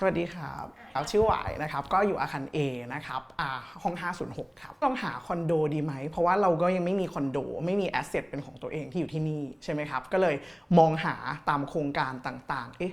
สวัสดีครับเราชื่อหวายนะครับ ก็อยู่อาคาร A นะครับอ่าห้อง 506 ครับต้องหาคอนโดดีไหม เพราะว่าเราก็ยังไม่มีคอนโด ไม่มีแอสเซทเป็นของตัวเองที่อยู่ที่นี่ใช่ไหมครับ ก็เลยมองหาตามโครงการต่างๆ เอ๊ะ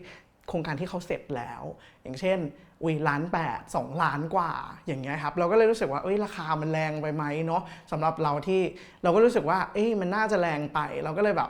โครงการที่เขาเสร็จแล้ว อย่างเช่นอุ้ยล้านแปดสองล้านกว่า อย่างเงี้ยครับ เราก็เลยรู้สึกว่า เอ้ย ราคามันแรงไปไหมเนาะสำหรับเราที่ เราก็รู้สึกว่า เอ้ย มันน่าจะแรงไป เราก็เลยแบบ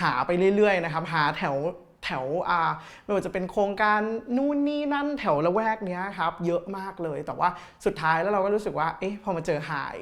หาไปเรื่อยๆนะครับ หาแถว แถวอ่าไม่ว่าจะเป็นโครงการนู่นนี่นั่นแถวละแวกเนี้ยครับเยอะมากเลย แต่ว่าสุดท้ายแล้วเราก็รู้สึกว่าเอ๊ะพอมาเจอหาย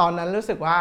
ตอนนั้นรู้สึกว่า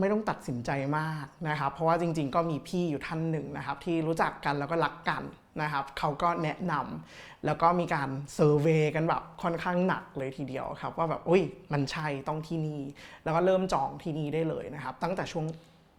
ไม่ต้องตัดสินใจมากนะครับ เพราะว่าจริงๆ ก็มีพี่อยู่ท่านหนึ่งนะครับ ที่รู้จักกันแล้วก็รักกันนะครับเขาก็แนะนำแล้วก็มีการเซอร์เวยกันแบบค่อนข้างหนักเลยทีเดียวครับ ว่าแบบอุ้ยมันใช่ต้องที่นี่ แล้วก็เริ่มจองที่นี่ได้เลยนะครับ ตั้งแต่ช่วง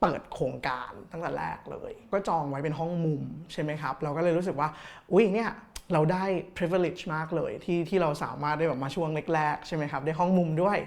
เปิดโครงการตั้งแต่แรกเลย ก็จองไว้เป็นห้องมุมใช่ไหมครับ เราก็เลยรู้สึกว่า อุ้ยเนี่ยเราได้ privilege มากเลยที่ที่เราสามารถได้แบบมาช่วงแรกๆใช่ไหมครับ ได้ห้องมุมด้วย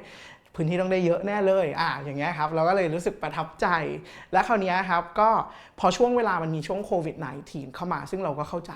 พื้นที่ต้องได้เยอะแน่เลยอ่าอย่างเงี้ยครับ เราก็เลยรู้สึกประทับใจ และคราวนี้ครับก็พอช่วงเวลามันมีช่วงโควิด -19 เข้ามาซึ่งเราก็เข้าใจ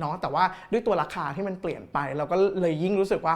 เนาะแต่ว่าด้วยตัวราคาที่มันเปลี่ยนไป เราก็เลยยิ่งรู้สึกว่า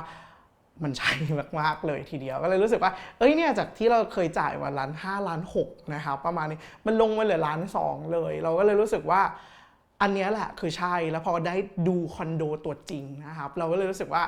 มันใช่มากๆเลยทีเดียว ก็เลยรู้สึกว่า เอ้ยเนี่ยจากที่เราเคยจ่ายวันล้านห้าล้านหกนะครับประมาณนี้มันลงมาเหลือล้านสองเลย เราก็เลยรู้สึกว่า อันนี้แหละคือใช่แล้วพอได้ดูคอนโดตัวจริงนะครับ เราก็เลยรู้สึกว่า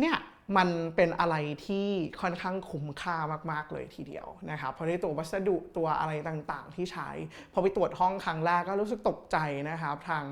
เนี่ย มันเป็นอะไรที่ค่อนข้างคุ้มค่ามาก ๆ เลยทีเดียวนะครับเพราะในตัววัสดุตัวอะไรต่างๆ ที่ใช้พอไปตรวจห้องครั้งแรกก็รู้สึกตกใจนะครับทาง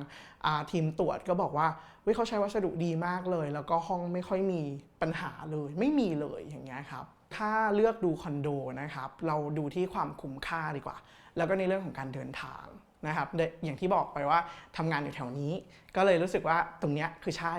าทีมตรวจก็บอกว่าเฮ้ยเขาใช้วัสดุดีมากเลย แล้วก็ห้องไม่ค่อยมีปัญหาเลย ไม่มีเลยอย่างเงี้ยครับถ้าเลือกดูคอนโดนะครับเราดูที่ความคุ้มค่าดีกว่า แล้วก็ในเรื่องของการเดินทางนะครับอย่างที่บอกไปว่าทำงานอยู่แถวนี้ ก็เลยรู้สึกว่าตรงเนี้ยคือใช่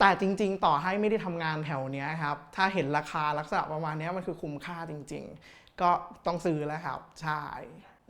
แต่จริง ๆ ต่อให้ไม่ได้ทำงานแถวนี้ครับ ถ้าเห็นราคาลักษณะประมาณนี้มันคือคุ้มค่าจริง ๆ ก็ต้องซื้อแล้วครับ ใช่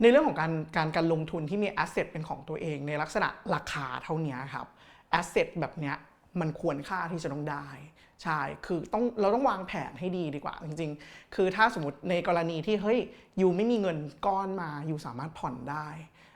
ในเรื่องของการการการลงทุนที่มีแอสเซทเป็นของตัวเองในลักษณะราคาเท่านี้ครับแอสเซทแบบเนี้ย มันควรค่าที่จะต้องได้ใช่คือต้องเราต้องวางแผนให้ดีดีกว่า จริง ๆ คือถ้าสมมติในกรณีที่เฮ้ยยูไม่มีเงินก้อนมายูสามารถผ่อนได้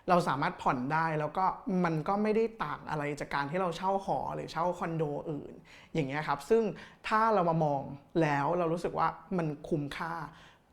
เราสามารถผ่อนได้แล้วก็มันก็ไม่ได้ต่างอะไรจากการที่เราเช่าหอหรือเช่าคอนโดอื่น อย่างเงี้ยครับ ซึ่งถ้าเรามามองแล้วเรารู้สึกว่ามันคุ้มค่า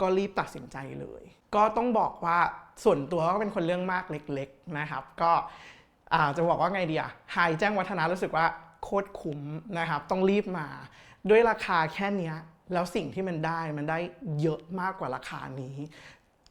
ก็รีบตัดสินใจเลย ก็ต้องบอกว่าส่วนตัวก็เป็นคนเรื่องมากเล็ก ๆ นะครับ ก็อาจะบอกว่าไงดีอะไฮแจ้งวัฒนะรู้สึกว่า โคตรคุ้มนะครับ ต้องรีบมา ด้วยราคาแค่เนี้ยแล้วสิ่งที่มันได้มันได้เยอะมากกว่าราคานี้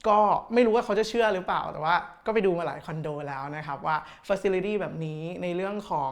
ก็ไม่รู้ว่าเขาจะเชื่อหรือเปล่า แต่ว่าก็ไปดูมาหลายคอนโดแล้วนะครับว่า facility แบบนี้ในเรื่องของ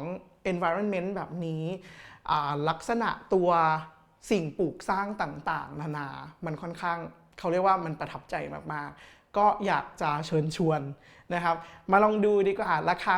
environment แบบนี้ลักษณะตัวสิ่งปลูกสร้างต่างๆ นานา มันค่อนข้างเขาเรียกว่ามันประทับใจมาก ๆ ก็อยากจะเชิญชวนนะครับ มาลองดูดีกว่าราคา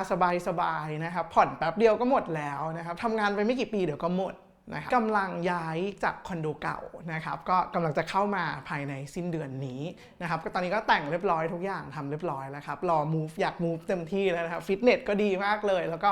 สบายๆนะครับ ผ่อนแป๊บเดียวก็หมดแล้วนะครับทำงานไปไม่กี่ปีเดี๋ยวก็หมด นะครับกำลังย้ายจากคอนโดเก่านะครับก็กำลังจะเข้ามาภายในสิ้นเดือนนี้นะครับก็ตอนนี้ก็แต่งเรียบร้อยทุกอย่างทำเรียบร้อยแล้วครับรอ move อยาก move เต็มที่แล้วนะครับฟิตเนสก็ดีมากเลย แล้วก็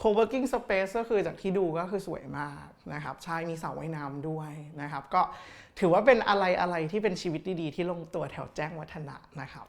co-working space ก็คือจากที่ดูก็คือสวยมากนะครับใช่มีสระว่ายน้ำด้วยนะครับก็ถือว่าเป็นอะไรอะไรที่เป็นชีวิตดีๆ ที่ลงตัวแถวแจ้งวัฒนะนะครับ